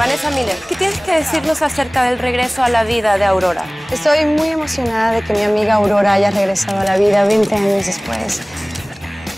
Vanessa Miller, ¿qué tienes que decirnos acerca del regreso a la vida de Aurora? Estoy muy emocionada de que mi amiga Aurora haya regresado a la vida 20 años después.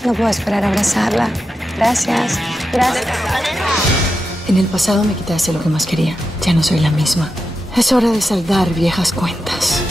No puedo esperar a abrazarla. Gracias. Gracias. En el pasado me quitaste lo que más quería. Ya no soy la misma. Es hora de saldar viejas cuentas.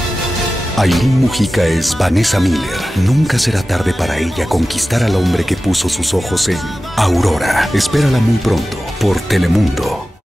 Aileen Mujica es Vanessa Miller. Nunca será tarde para ella conquistar al hombre que puso sus ojos en Aurora. Espérala muy pronto por Telemundo.